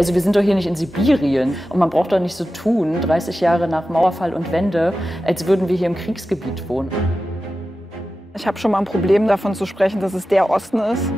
Also wir sind doch hier nicht in Sibirien und man braucht doch nicht so tun, 30 Jahre nach Mauerfall und Wende, als würden wir hier im Kriegsgebiet wohnen. Ich habe schon mal ein Problem davon zu sprechen, dass es der Osten ist.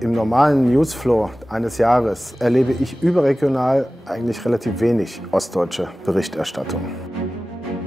Im normalen Newsflow eines Jahres erlebe ich überregional eigentlich relativ wenig ostdeutsche Berichterstattung.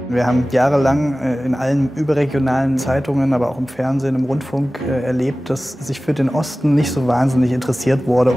Wir haben jahrelang äh, in allen überregionalen Zeitungen, aber auch im Fernsehen, im Rundfunk äh, erlebt, dass sich für den Osten nicht so wahnsinnig interessiert wurde.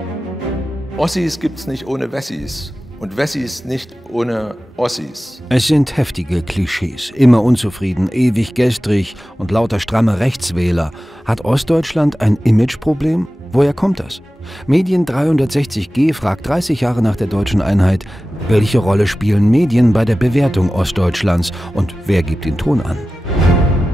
Ossis gibt es nicht ohne Wessis und Wessis nicht ohne Ossis. Es sind heftige Klischees. Immer unzufrieden, ewig gestrig und lauter stramme Rechtswähler. Hat Ostdeutschland ein Imageproblem? Woher kommt das? Medien 360G fragt 30 Jahre nach der deutschen Einheit, welche Rolle spielen Medien bei der Bewertung Ostdeutschlands und wer gibt den Ton an?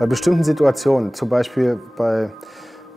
Bei bestimmten Situationen, zum Beispiel bei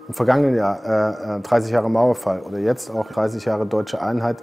im vergangenen Jahr äh, 30 äh, Jahre Mauerfall oder jetzt auch 30 Jahre deutsche Einheit,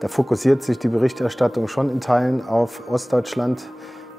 da fokussiert sich die Berichterstattung schon in Teilen auf Ostdeutschland.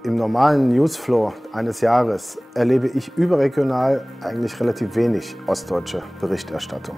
Im normalen Newsflow eines Jahres erlebe ich überregional eigentlich relativ wenig ostdeutsche Berichterstattung.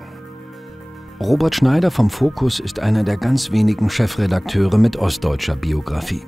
Robert Schneider vom Fokus ist einer der ganz wenigen Chefredakteure mit ostdeutscher Biografie.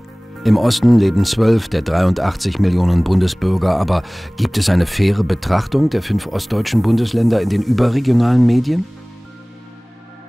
Im Osten leben 12 der 83 Millionen Bundesbürger, aber gibt es eine faire Betrachtung der fünf ostdeutschen Bundesländer in den überregionalen Medien?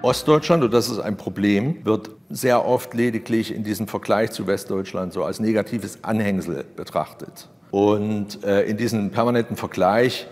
Ostdeutschland, und das ist ein Problem, wird sehr oft lediglich in diesem Vergleich zu Westdeutschland so als negatives Anhängsel betrachtet. Und äh, in diesem permanenten Vergleich,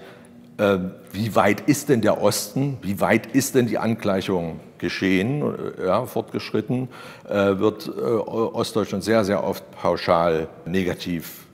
wie weit ist denn der Osten, wie weit ist denn die Angleichung geschehen, äh, ja, fortgeschritten, äh, wird äh, Ostdeutschland sehr, sehr oft pauschal negativ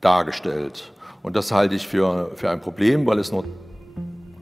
dargestellt. Und das halte ich für, für ein Problem, weil es nur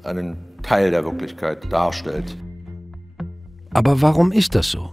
einen Teil der Wirklichkeit darstellt. Aber warum ist das so?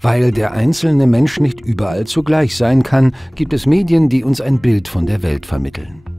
Weil der einzelne Mensch nicht überall zugleich sein kann, gibt es Medien, die uns ein Bild von der Welt vermitteln.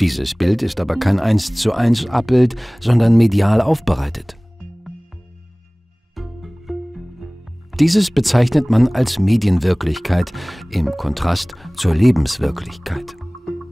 Dieses Bild ist aber kein eins zu eins Abbild, sondern medial aufbereitet. Dieses bezeichnet man als Medienwirklichkeit im Kontrast zur Lebenswirklichkeit.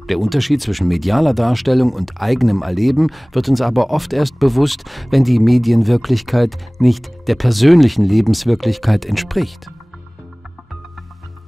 Der Unterschied zwischen medialer Darstellung und eigenem Erleben wird uns aber oft erst bewusst, wenn die Medienwirklichkeit nicht der persönlichen Lebenswirklichkeit entspricht.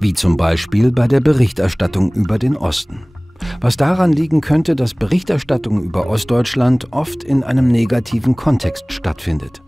Wie zum Beispiel bei der Berichterstattung über den Osten. Was daran liegen könnte, dass Berichterstattung über Ostdeutschland oft in einem negativen Kontext stattfindet.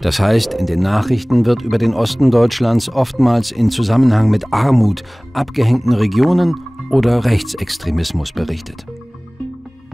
Das heißt, in den Nachrichten wird über den Osten Deutschlands oftmals in Zusammenhang mit Armut, abgehängten Regionen oder Rechtsextremismus berichtet.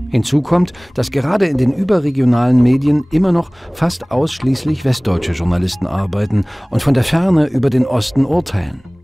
Hinzu kommt, dass gerade in den überregionalen Medien immer noch fast ausschließlich westdeutsche Journalisten arbeiten und von der Ferne über den Osten urteilen.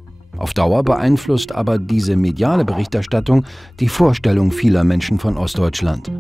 Auf Dauer beeinflusst aber diese mediale Berichterstattung die Vorstellung vieler Menschen von Ostdeutschland.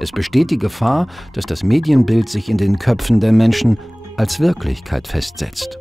Es besteht die Gefahr, dass das Medienbild sich in den Köpfen der Menschen als Wirklichkeit festsetzt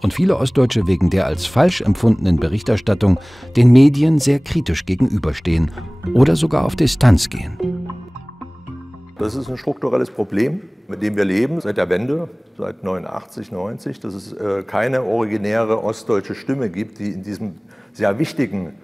und viele Ostdeutsche wegen der als falsch empfundenen Berichterstattung den Medien sehr kritisch gegenüberstehen oder sogar auf Distanz gehen. Das ist ein strukturelles Problem, mit dem wir leben seit der Wende, seit 89, 90, dass es äh, keine originäre ostdeutsche Stimme gibt, die in diesem sehr wichtigen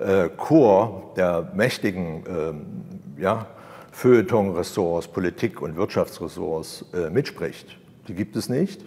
äh, Chor der mächtigen äh, ja, Feuilleton-Ressorts, Politik- und Wirtschaftsressorts äh, mitspricht. Die gibt es nicht.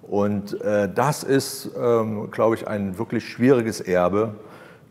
Und das ist, ähm, glaube ich, ein wirklich schwieriges Erbe,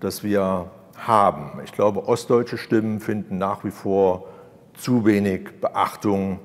das wir haben. Ich glaube, ostdeutsche Stimmen finden nach wie vor zu wenig Beachtung.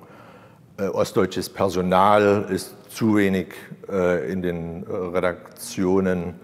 Äh, ostdeutsches Personal ist zu wenig äh, in den äh, Redaktionen,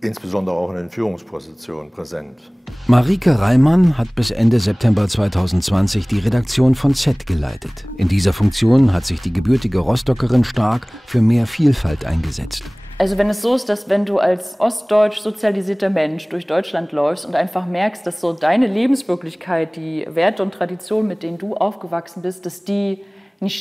insbesondere auch in den Führungspositionen präsent. Marike Reimann hat bis Ende September 2020 die Redaktion von Z geleitet. In dieser Funktion hat sich die gebürtige Rostockerin stark für mehr Vielfalt eingesetzt. Also wenn es so ist, dass wenn du als ostdeutsch sozialisierter Mensch durch Deutschland läufst und einfach merkst, dass so deine Lebenswirklichkeit, die Werte und Traditionen, mit denen du aufgewachsen bist, dass die nicht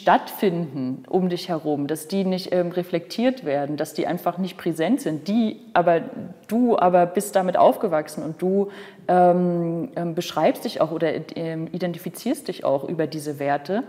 stattfinden um dich herum, dass die nicht ähm, reflektiert werden, dass die einfach nicht präsent sind. Die, aber du aber bist damit aufgewachsen und du ähm, ähm, beschreibst dich auch oder ähm, identifizierst dich auch über diese Werte.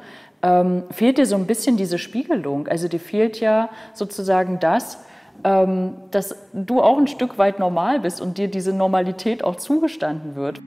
Ähm, fehlt dir so ein bisschen diese Spiegelung. Also dir fehlt ja sozusagen das, dass du auch ein Stück weit normal bist und dir diese Normalität auch zugestanden wird.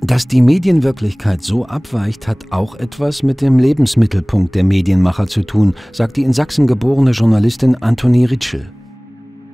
Dass die Medienwirklichkeit so abweicht, hat auch etwas mit dem Lebensmittelpunkt der Medienmacher zu tun, sagt die in Sachsen geborene Journalistin Antonie Ritschel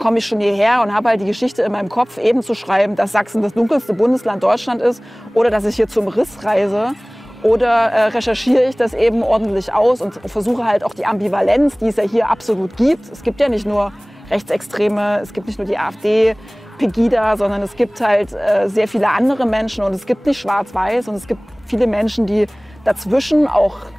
komme ich schon hierher und habe halt die Geschichte in meinem Kopf eben zu schreiben, dass Sachsen das dunkelste Bundesland Deutschland ist oder dass ich hier zum Riss reise. Oder äh, recherchiere ich das eben ordentlich aus und versuche halt auch die Ambivalenz, die es ja hier absolut gibt. Es gibt ja nicht nur Rechtsextreme, es gibt nicht nur die AfD, Pegida, sondern es gibt halt äh, sehr viele andere Menschen und es gibt nicht schwarz-weiß und es gibt viele Menschen, die dazwischen auch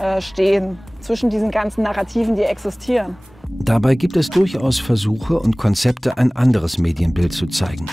äh, stehen, zwischen diesen ganzen Narrativen, die existieren. Dabei gibt es durchaus Versuche und Konzepte, ein anderes Medienbild zu zeigen.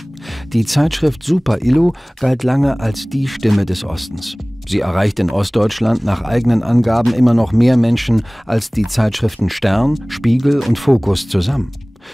Die Zeitschrift Super Illu galt lange als die Stimme des Ostens. Sie erreicht in Ostdeutschland nach eigenen Angaben immer noch mehr Menschen als die Zeitschriften Stern, Spiegel und Fokus zusammen.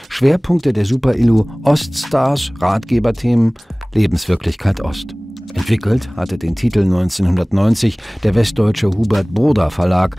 Schwerpunkte der Super Illu Oststars, Ratgeberthemen, Lebenswirklichkeit Ost. Entwickelt hatte den Titel 1990 der westdeutsche Hubert Broda Verlag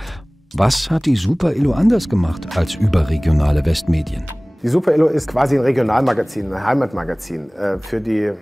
was hat die Super Illo anders gemacht als überregionale Westmedien? Die Super Illo ist quasi ein Regionalmagazin, ein Heimatmagazin äh, für die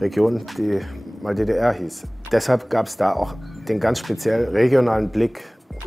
Region, die mal DDR hieß. Deshalb gab es da auch den ganz speziell regionalen Blick.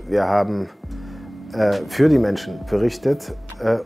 Wir haben äh, für die Menschen berichtet äh,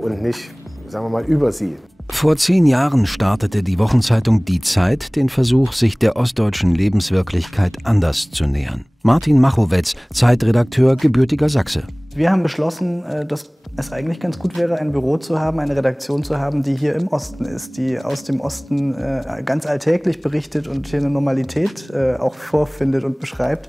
und nicht, sagen wir mal, über sie. Vor zehn Jahren startete die Wochenzeitung Die Zeit den Versuch, sich der ostdeutschen Lebenswirklichkeit anders zu nähern. Martin Machowetz, Zeitredakteur, gebürtiger Sachse. Wir haben beschlossen, äh, dass es eigentlich ganz gut wäre, ein Büro zu haben, eine Redaktion zu haben, die hier im Osten ist, die aus dem Osten äh, ganz alltäglich berichtet und hier eine Normalität äh, auch vorfindet und beschreibt.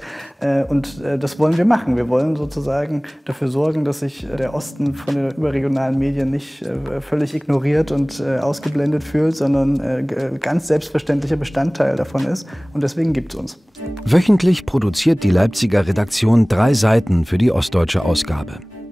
Und das wollen wir machen. Wir wollen sozusagen dafür sorgen, dass sich der Osten von den überregionalen Medien nicht völlig ignoriert und ausgeblendet fühlt, sondern ganz selbstverständlicher Bestandteil davon ist. Und deswegen gibt es uns. Wöchentlich produziert die Leipziger Redaktion drei Seiten für die ostdeutsche Ausgabe.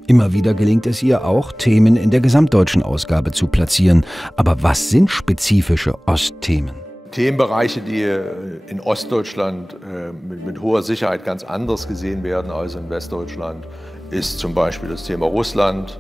Immer wieder gelingt es ihr auch, Themen in der gesamtdeutschen Ausgabe zu platzieren. Aber was sind spezifische Ostthemen? Themenbereiche, die äh, in Ostdeutschland äh, mit, mit, hoher Sicherheit ganz anders gesehen werden als in Westdeutschland, ist zum Beispiel das Thema Russland,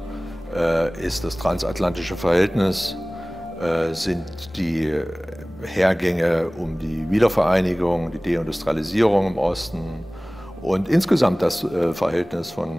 äh, ist das transatlantische Verhältnis, sind die Hergänge um die Wiedervereinigung, die Deindustrialisierung im Osten, und insgesamt das äh, Verhältnis von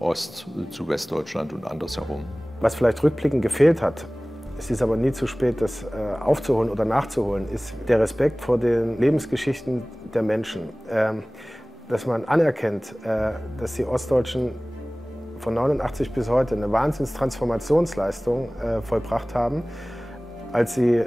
äh, Ost zu Westdeutschland und andersherum. Was vielleicht rückblickend gefehlt hat, es ist aber nie zu spät, das äh, aufzuholen oder nachzuholen, ist der Respekt vor den Lebensgeschichten der Menschen. Ähm, dass man anerkennt, dass die Ostdeutschen von 89 bis heute eine Wahnsinnstransformationsleistung vollbracht haben, als sie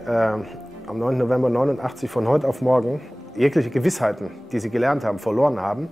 am 9. November 89 von heute auf morgen jegliche Gewissheiten, die sie gelernt haben, verloren haben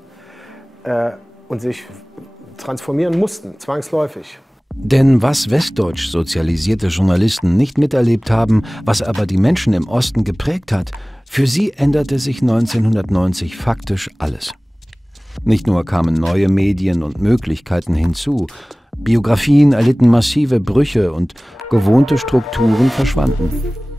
äh, und sich transformieren mussten, zwangsläufig. Denn was westdeutsch sozialisierte Journalisten nicht miterlebt haben, was aber die Menschen im Osten geprägt hat, für sie änderte sich 1990 faktisch alles. Nicht nur kamen neue Medien und Möglichkeiten hinzu, Biografien erlitten massive Brüche und gewohnte Strukturen verschwanden.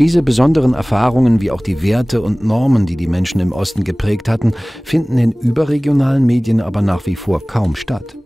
Diese besonderen Erfahrungen wie auch die Werte und Normen, die die Menschen im Osten geprägt hatten, finden in überregionalen Medien aber nach wie vor kaum statt.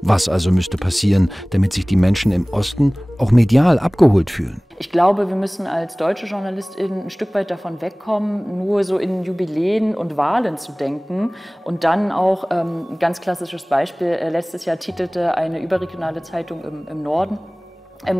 Was also müsste passieren, damit sich die Menschen im Osten auch medial abgeholt fühlen? Ich glaube, wir müssen als deutsche JournalistInnen ein Stück weit davon wegkommen, nur so in Jubiläen und Wahlen zu denken. Und dann auch, ähm, ein ganz klassisches Beispiel, äh, letztes Jahr titelte eine überregionale Zeitung im, im Norden,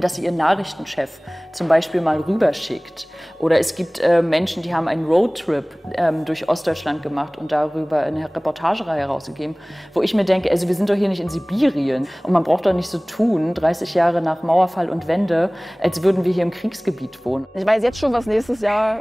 dass sie ihren Nachrichtenchef zum Beispiel mal rüberschickt. Oder es gibt äh, Menschen, die haben einen Roadtrip ähm, durch Ostdeutschland gemacht und darüber eine Reportagereihe herausgegeben, wo ich mir denke, also wir sind doch hier nicht in Sibirien und man braucht doch nicht so tun, 30 Jahre nach Mauerfall und Wende, als würden wir hier im Kriegsgebiet wohnen. Ich weiß jetzt schon, was nächstes Jahr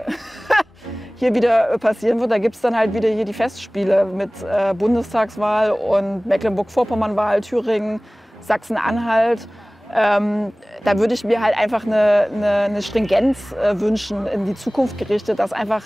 hier wieder passieren wird. Da gibt es dann halt wieder hier die Festspiele mit äh, Bundestagswahl und Mecklenburg-Vorpommern-Wahl, Thüringen, Sachsen-Anhalt. Ähm, da würde ich mir halt einfach eine, eine, eine Stringenz äh, wünschen, in die Zukunft gerichtet, dass einfach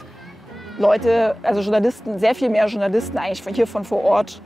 Leute, also Journalisten, sehr viel mehr Journalisten eigentlich hier von vor Ort,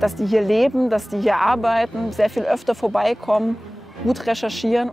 dass die hier leben, dass die hier arbeiten, sehr viel öfter vorbeikommen, gut recherchieren.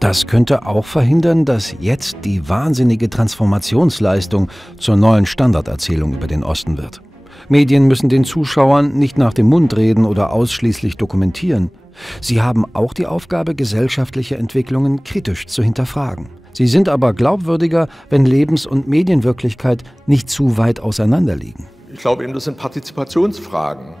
Das könnte auch verhindern, dass jetzt die wahnsinnige Transformationsleistung zur neuen Standarderzählung über den Osten wird. Medien müssen den Zuschauern nicht nach dem Mund reden oder ausschließlich dokumentieren. Sie haben auch die Aufgabe, gesellschaftliche Entwicklungen kritisch zu hinterfragen. Sie sind aber glaubwürdiger, wenn Lebens- und Medienwirklichkeit nicht zu weit auseinanderliegen. Ich glaube eben, das sind Partizipationsfragen.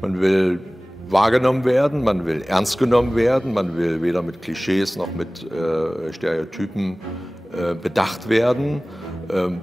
Man will wahrgenommen werden, man will ernst genommen werden, man will weder mit Klischees noch mit äh, Stereotypen äh, bedacht werden. Ähm,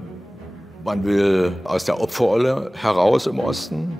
man will aus der Opferrolle heraus im Osten.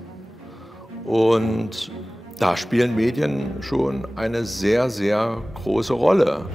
Und da spielen Medien schon eine sehr, sehr große Rolle.